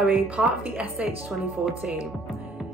Part of the SH24 team.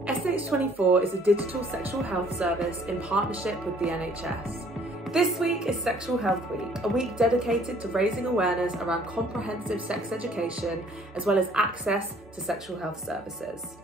SH24 is a digital sexual health service in partnership with the NHS. This week is Sexual Health Week, a week dedicated to raising awareness around comprehensive sex education as well as access to sexual health services.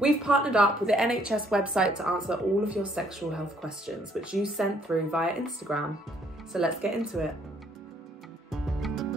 We've partnered up with the NHS website to answer all of your sexual health questions, which you sent through via Instagram. So let's get into it.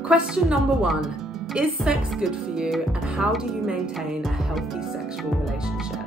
Question number one Is sex good for you, and how do you maintain a healthy sexual relationship?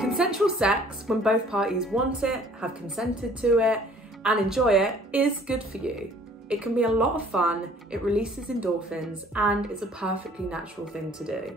Consensual sex, when both parties want it, have consented to it, and enjoy it is good for you. It can be a lot of fun, it releases endorphins, and it's a perfectly natural thing to do.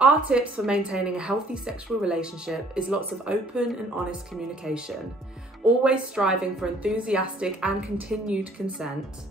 Our tips for maintaining a healthy sexual relationship is lots of open and honest communication, always striving for enthusiastic and continued consent,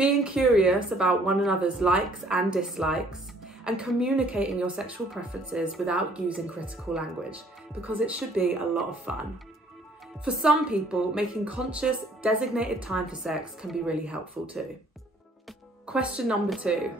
being curious about one another's likes and dislikes, and communicating your sexual preferences without using critical language, because it should be a lot of fun. For some people, making conscious, designated time for sex can be really helpful too. Question number two.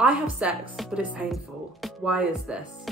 I have sex, but it's painful. Why is this?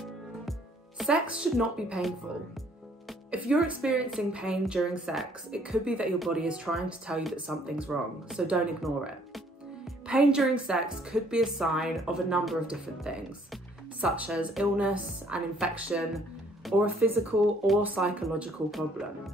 Sex should not be painful. If you're experiencing pain during sex, it could be that your body is trying to tell you that something's wrong, so don't ignore it. Pain during sex could be a sign of a number of different things, such as illness, an infection, or a physical or psychological problem.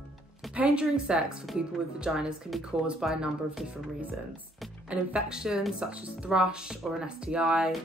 Pain during sex for people with vaginas can be caused by a number of different reasons. An infection such as thrush or an STI,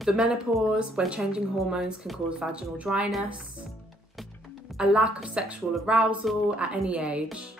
the menopause where changing hormones can cause vaginal dryness, a lack of sexual arousal at any age,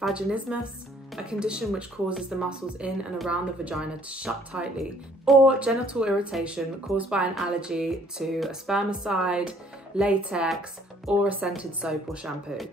vaginismus, a condition which causes the muscles in and around the vagina to shut tightly, or genital irritation caused by an allergy to a spermicide, latex, or a scented soap or shampoo.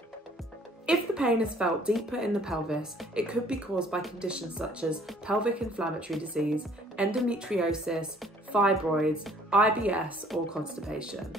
If the pain is felt deeper in the pelvis, it could be caused by conditions such as pelvic inflammatory disease, endometriosis, fibroids, IBS, or constipation.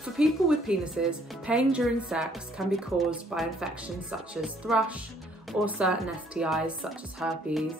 For people with penises, pain during sex can be caused by infections such as thrush or certain STIs such as herpes,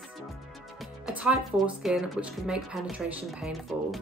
a tight foreskin which can make penetration painful,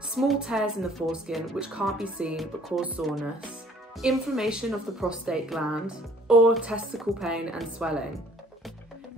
small tears in the foreskin which can't be seen but cause soreness, inflammation of the prostate gland, or testicle pain and swelling.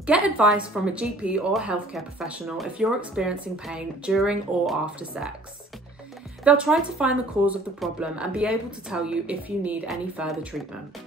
Get advice from a GP or healthcare professional if you're experiencing pain during or after sex. They'll try to find the cause of the problem and be able to tell you if you need any further treatment.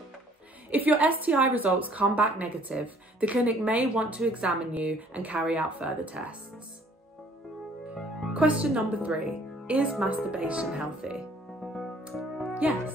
If your STI results come back negative, the clinic may want to examine you and carry out further tests. Question number three is masturbation healthy? Yes,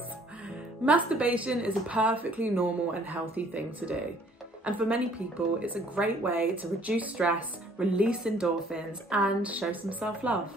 masturbation is a perfectly normal and healthy thing to do. And for many people, it's a great way to reduce stress, release endorphins, and show some self love.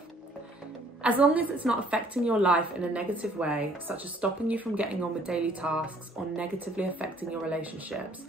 As long as it's not affecting your life in a negative way, such as stopping you from getting on with daily tasks or negatively affecting your relationships,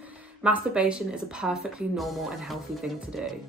masturbation is a perfectly normal and healthy thing to do.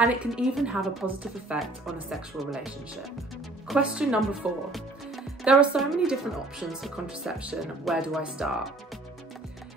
And it can even have a positive effect on a sexual relationship. Question number four. There are so many different options for contraception, where do I start?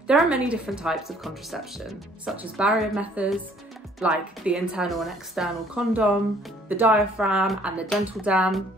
There are many different types of contraception, such as barrier methods, like the internal and external condom, the diaphragm and the dental dam,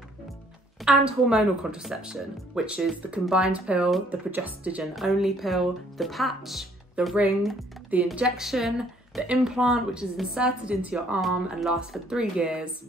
and hormonal contraception, which is the combined pill, the progestogen only pill, the patch, the ring, the injection, the implant, which is inserted into your arm and lasts for three years,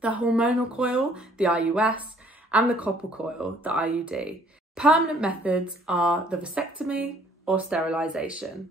the hormonal coil, the IUS, and the copper coil, the IUD. Permanent methods are the vasectomy or sterilisation.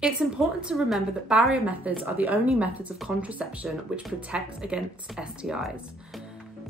It's important to remember that barrier methods are the only methods of contraception which protect against STIs.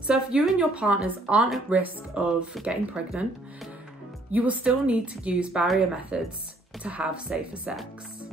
So if you and your partners aren't at risk of getting pregnant, you will still need to use barrier methods to have safer sex.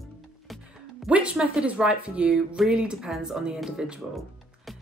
Which method is right for you really depends on the individual.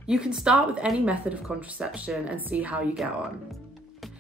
You can start with any method of contraception and see how you get on.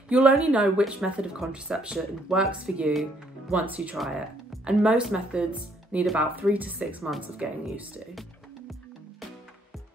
You'll only know which method of contraception works for you once you try it, and most methods need about three to six months of getting used to.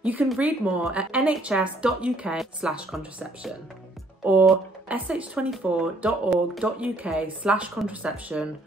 You can read more at nhs.uk slash contraception or sh24.org.uk slash contraception.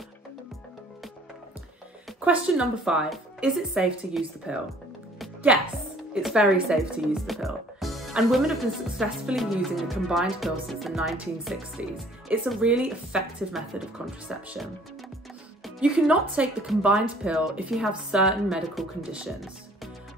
Question number five, is it safe to use the pill? Yes, it's very safe to use the pill. and women have been successfully using the combined pill since the 1960s. It's a really effective method of contraception. You cannot take the combined pill if you have certain medical conditions,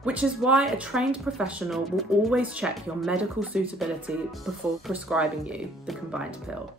which is why a trained professional will always check your medical suitability before prescribing you the combined pill.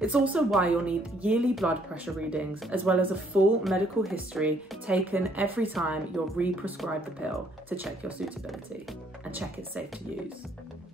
It's also why you'll need yearly blood pressure readings as well as a full medical history taken every time you're re-prescribed the pill to check your suitability and check it's safe to use.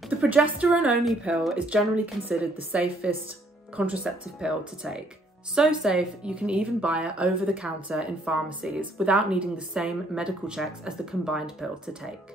The progesterone only pill is generally considered the safest contraceptive pill to take so safe, you can even buy it over the counter in pharmacies without needing the same medical checks as the combined pill to take.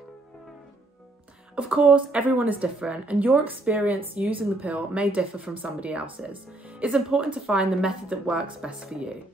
Of course, everyone is different and your experience using the pill may differ from somebody else's. It's important to find the method that works best for you.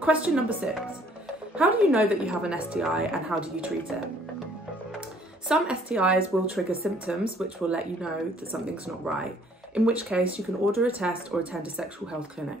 Question number six. How do you know that you have an STI and how do you treat it? Some STIs will trigger symptoms which will let you know that something's not right, in which case you can order a test or attend a sexual health clinic.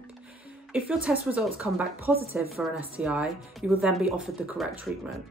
If your test results come back positive for an STI, you will then be offered the correct treatment.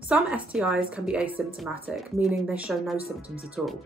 Some STIs can be asymptomatic, meaning they show no symptoms at all.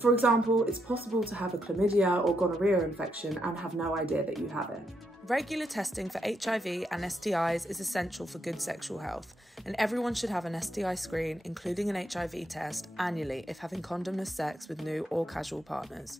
For example, it's possible to have a chlamydia or gonorrhea infection and have no idea that you have it. Regular testing for HIV and STIs is essential for good sexual health, and everyone should have an STI screen, including an HIV test, annually if having condomless sex with new or casual partners.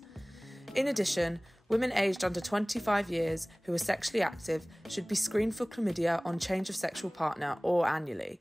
In addition, women aged under 25 years who are sexually active should be screened for chlamydia on change of sexual partner or annually.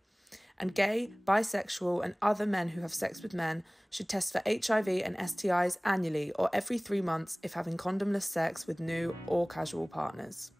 And gay, bisexual, and other men who have sex with men should test for HIV and STIs annually or every three months if having condomless sex with new or casual partners.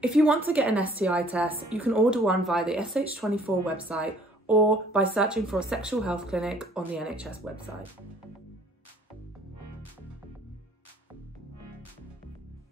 If you want to get an STI test, you can order one via the SH24 website or by searching for a sexual health clinic on the NHS website.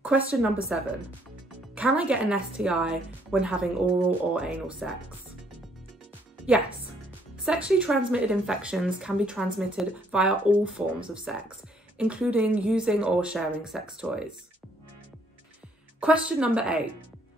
Question number seven. Can I get an STI when having oral or anal sex? Yes. Sexually transmitted infections can be transmitted via all forms of sex, including using or sharing sex toys. Question number eight.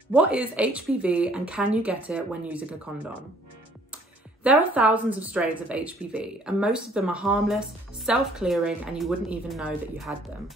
What is HPV and can you get it when using a condom? There are thousands of strains of HPV and most of them are harmless, self-clearing and you wouldn't even know that you had them.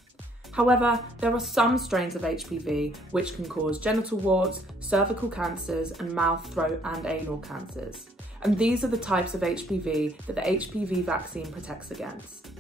However, there are some strains of HPV which can cause genital warts, cervical cancers, and mouth, throat, and anal cancers. And these are the types of HPV that the HPV vaccine protects against.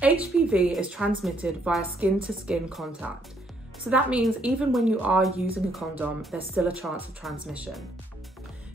HPV is transmitted via skin to skin contact. So that means even when you are using a condom, there's still a chance of transmission.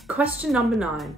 Question number nine.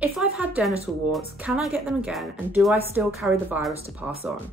If I've had genital warts, can I get them again and do I still carry the virus to pass on?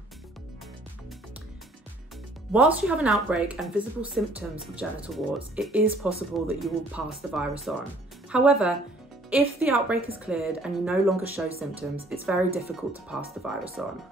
Whilst you have an outbreak and visible symptoms of genital warts, it is possible that you will pass the virus on. However, if the outbreak is cleared and you no longer show symptoms, it's very difficult to pass the virus on.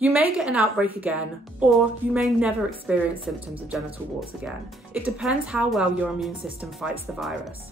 You may get an outbreak again, or you may never experience symptoms of genital warts again. It depends how well your immune system fights the virus.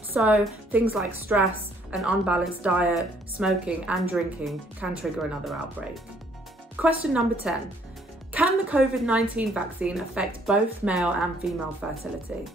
So things like stress, an unbalanced diet, smoking and drinking can trigger another outbreak. Question number 10. Can the COVID-19 vaccine affect both male and female fertility?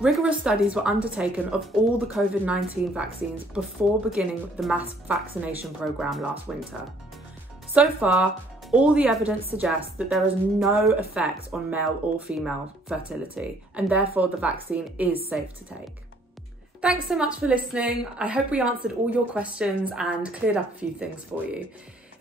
Rigorous studies were undertaken of all the COVID-19 vaccines before beginning the mass vaccination programme last winter. So far, all the evidence suggests that there is no effect on male or female fertility, and therefore the vaccine is safe to take. Thanks so much for listening. I hope we answered all your questions and cleared up a few things for you.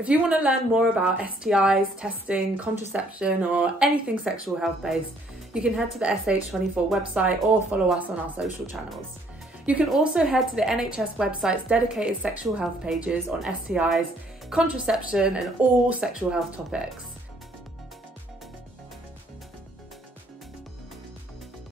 If you want to learn more about STIs, testing, contraception, or anything sexual health based, you can head to the SH24 website or follow us on our social channels. You can also head to the NHS website's dedicated sexual health pages on STIs, contraception, and all sexual health topics.